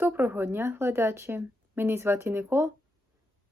Доброго дня, глядачі! Мене звати Никол.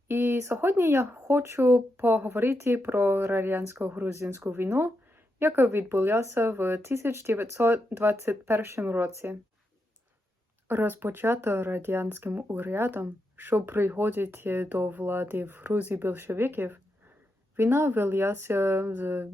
І сьогодні я хочу поговорити про радянсько-грузинську війну, яка відбулася в 1921 році. Розпочата радянським урядом, що приходить до влади в Грузії більшовиків, війна велася з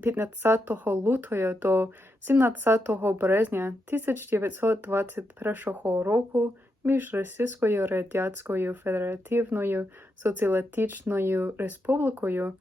15 лютого до 17 березня 1921 року між Російською Радянською Федеративною Соціалістичною Республікою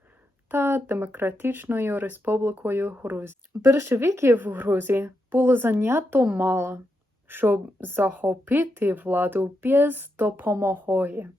та Демократичною Республікою Грузія. Большевиків в Грузії було занято мало, щоб захопити владу без допомоги.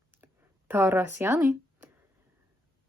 Та росіяни,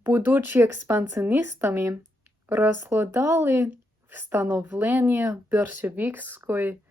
будучи експансіоністами, розглядали встановлення большевикської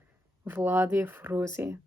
влади в Грузії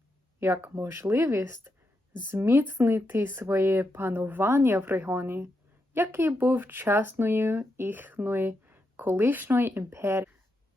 як можливість зміцнити своє панування в регіоні, який був частною їхньої колишньої імперії.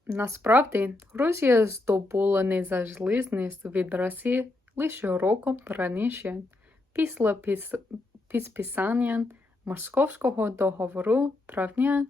Насправді, Грузія здобула незалежність від Росії лише роком раніше, після піс- підписання Московського договору травня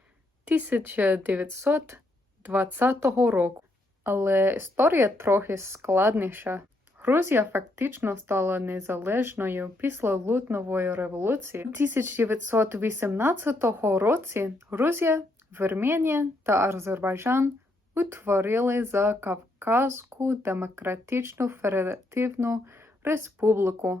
1920 року. Але історія трохи складніша. Грузія фактично стала незалежною після лютневої революції. У 1918 році Грузія, Вірменія та Азербайджан утворили Закавказьку Демократичну Федеративну Республіку,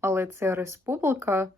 але ця республіка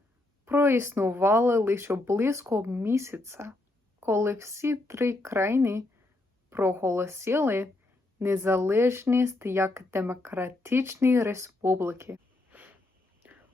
проіснувала лише близько місяця, коли всі три країни проголосили незалежність як демократичні республіки.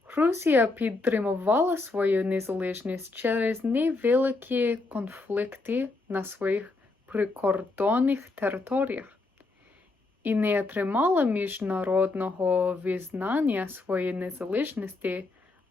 Грузія підтримувала свою незалежність через невеликі конфлікти на своїх прикордонних територіях і не отримала міжнародного визнання своєї незалежності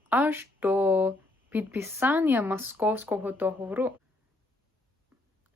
аж до підписання Московського договору.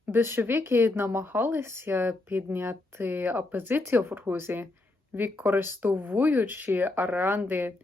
Більшовики намагалися підняти опозицію в Грузії, використовуючи оранди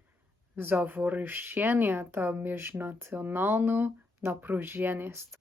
заворушення та міжнаціональну напруженість.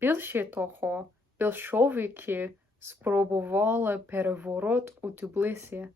Більше того, більшовики спробували переворот у Тбілісі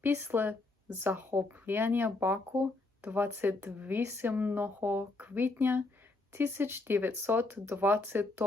після захоплення Баку 28 квітня 1920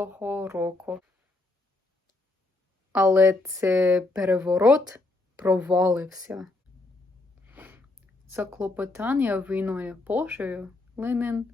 року. Але цей переворот провалився. За клопотання війною Польщею Ленін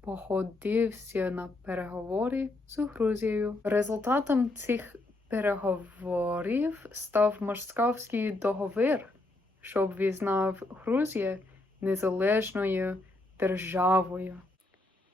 погодився на переговори з Грузією. Результатом цих переговорів став Московський договір, що визнав Грузію незалежною державою.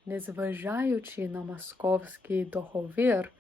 Незважаючи на московський договір,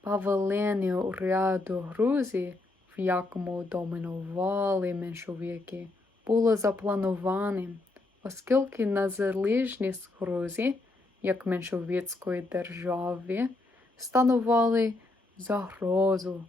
павелення уряду Грузії, в якому домінували меншовики, було запланованим, оскільки незалежність Грузії, як меншовицької держави, становили загрозу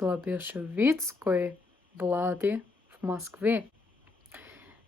для більшовицької влади в Москві.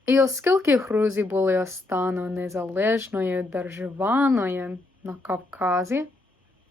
І оскільки Грузії були останньою незалежною державою на Кавказі,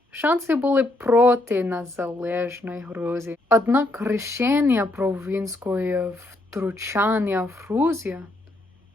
шанси були проти незалежної Грузії. Однак рішення про військове втручання в Грузію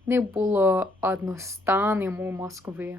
не було одностайним у Москві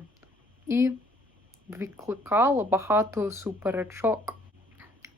і викликало багато суперечок.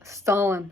Сталин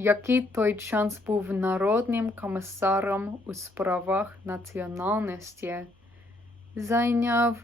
який той час був народним комісаром у справах національності, зайняв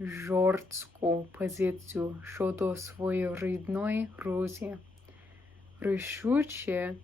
жорстку позицію щодо своєї рідної Грузії, рішуче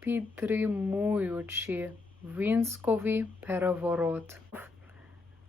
підтримуючи військовий переворот.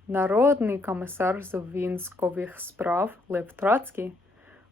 Народний комісар з військових справ Лев Троцький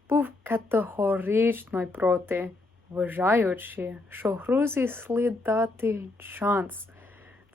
був категорично проти вважаючи, що Грузії слід дати шанс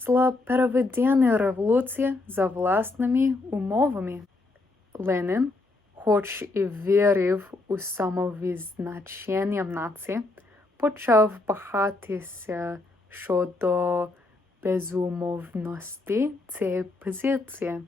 для переведення революції за власними умовами. Ленін, хоч і вірив у самовизначення нації, почав багатися щодо безумовності цієї позиції,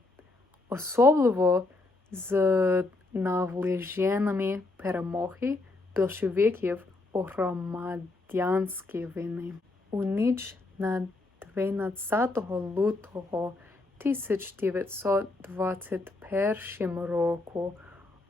особливо з наближеннями перемоги большевиків у громадянській війні. У ніч на 12 лютого 1921 року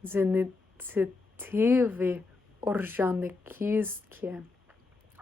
з ініціативи Орджоникідзе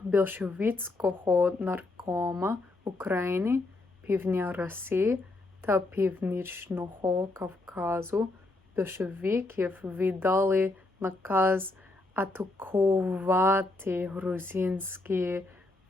більшовицького наркома України, Півдня Росії та Північного Кавказу більшовиків віддали наказ атакувати грузинські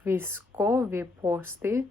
військові пости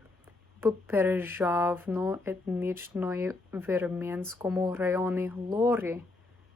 в пережавно-етнічної Вірменському районі Лорі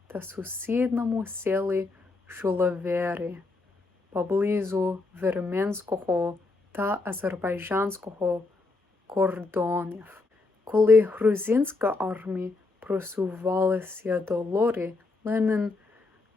та сусідному селі Шулавери поблизу вірменського та азербайджанського кордонів. Коли грузинська армія просувалася до Лорі, Ленін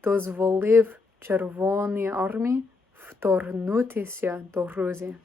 дозволив Червоній армії вторгнутися до Грузії.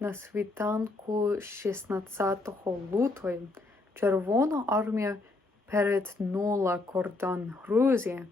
На світанку 16 лютого Червона армія перетнула кордон Грузії,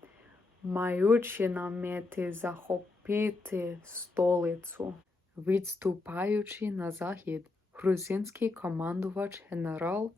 маючи на меті захопити столицю. Відступаючи на захід, грузинський командувач генерал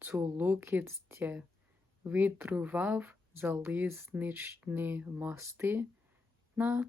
Цулукідзе відрував залізничні мости на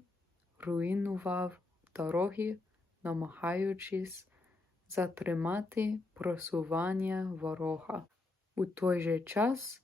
руйнував дороги, намагаючись затримати просування ворога. У той же час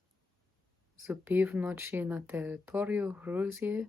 з півночі на територію Грузії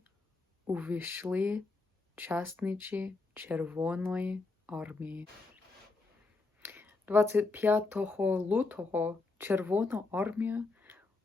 увійшли частничі Червоної армії. 25 лютого Червона армія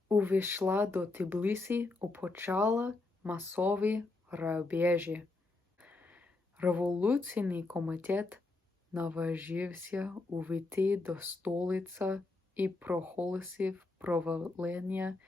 увійшла до Тбілісі і почала масові грабежі. Революційний комітет наважився увійти до столиці і проголосив провалення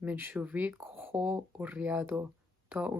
меншовикого уряду та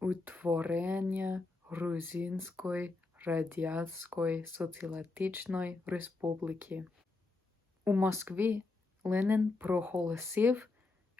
утворення Грузинської Радянської Соціалістичної Республіки. У Москві Ленін проголосив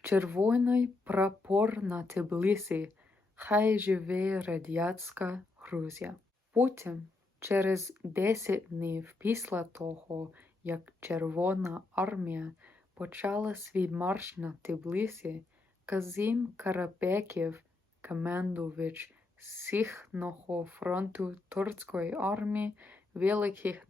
червоний прапор на Тбілісі Хай живе радянська Грузія. Потім, через 10 днів після того, як Червона армія почала свій марш на Тбілісі, Казим Карабеків, командувач Сихного фронту турецької армії Великих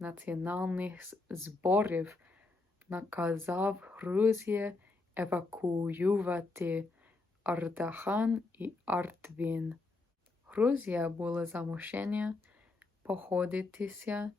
національних зборів, наказав Грузії евакуювати Ардахан і Артвін. Грузія була замушена походитися,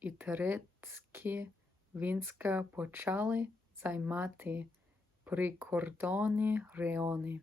і турецькі війська почали займати прикордонні райони.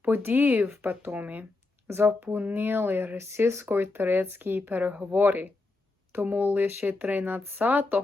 Події в Батумі зупинили російсько-турецькі переговори, тому лише 13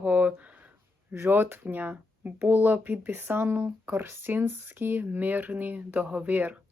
жовтня було підписано Корсинський мирний договір.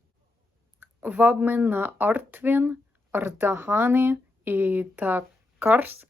В обмін на Артвін, Ардагани і та Карс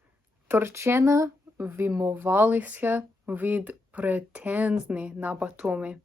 Турчина вимовалися від претензій на Батумі,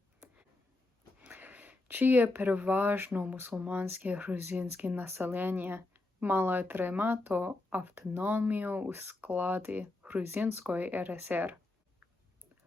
чиє переважно мусульманське грузинське населення мало отримати автономію у складі Грузинської РСР.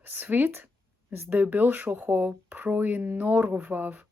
Світ здебільшого проігнорував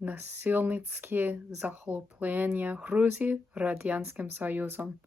насильницьке захоплення Грузії Радянським Союзом.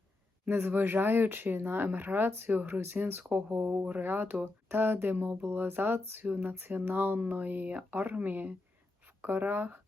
Незважаючи на еміграцію грузинського уряду та демобілізацію національної армії в горах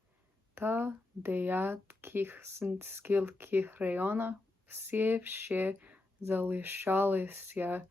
та деяких сільських районах, все ще залишалися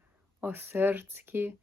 осердські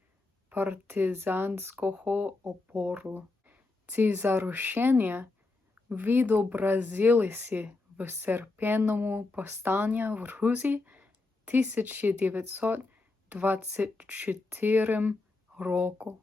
партизанського опору. Ці зарушення відобразилися в серпенному повстанні в Грузії 1924 року,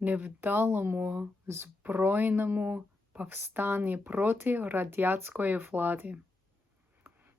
невдалому збройному повстанні проти радянської влади.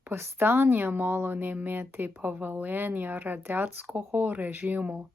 Повстання мало не мати повалення радянського режиму,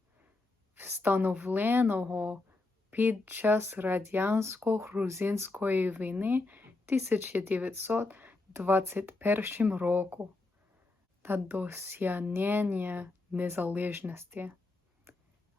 встановленого під час радянсько-грузинської війни 1921 року та досягнення незалежності.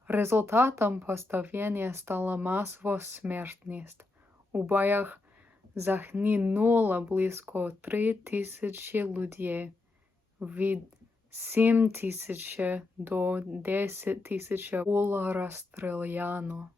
Результатом повстання стала масова смертність. У боях загинуло близько 3 тисячі людей, від 7 тисяч до 10 тисяч було розстріляно.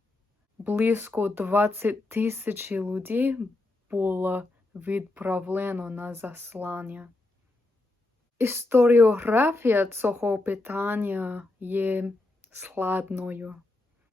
Близько 20 тисяч людей було відправлено на заслання. Історіографія цього питання є складною.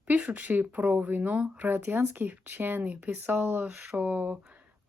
Пишучи про війну, радянські вчені писали, що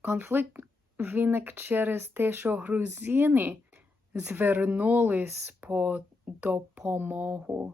конфлікт виник через те, що грузини звернулись по допомогу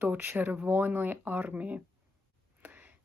до Червоної армії.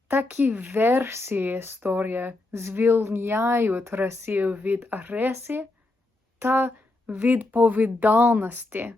Такі версії історії звільняють Росію від агресії та відповідальності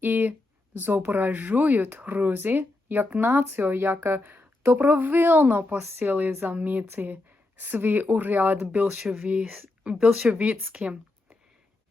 і зображують Грузію як націю, яка добровільно посіли за міці свій уряд більшові- більшовицьким,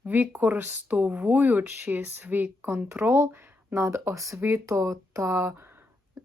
використовуючи свій контроль над освітою та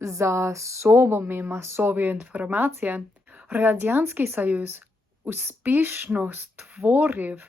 засобами масової інформації, Радянський Союз успішно створив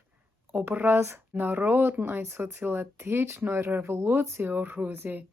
образ народної соціалістичної революції у Грузії.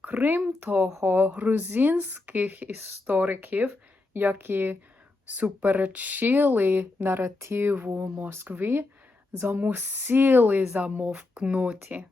Крім того, грузинських істориків, які суперечили наративу Москви, замусили замовкнути.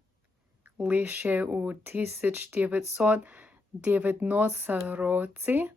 Лише у 1990 році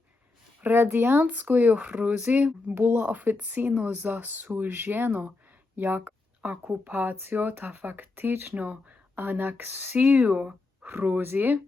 радянською Грузії було офіційно засуджено як окупацію та фактично анексію Грузії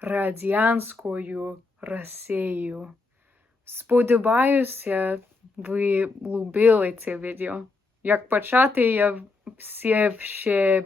радянською Росією. Сподіваюся, ви любили це відео. Як почати, я все ще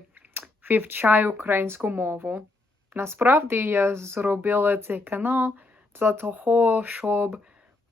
вивчаю українську мову. Насправді я зробила цей канал для того, щоб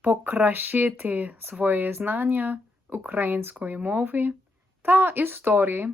покращити свої знання української мови та історії.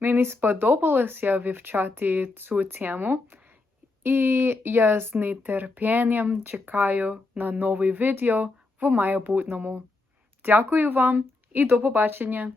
Мені сподобалося вивчати цю тему, і я з нетерпінням чекаю на нові відео в майбутньому. Дякую вам і до побачення!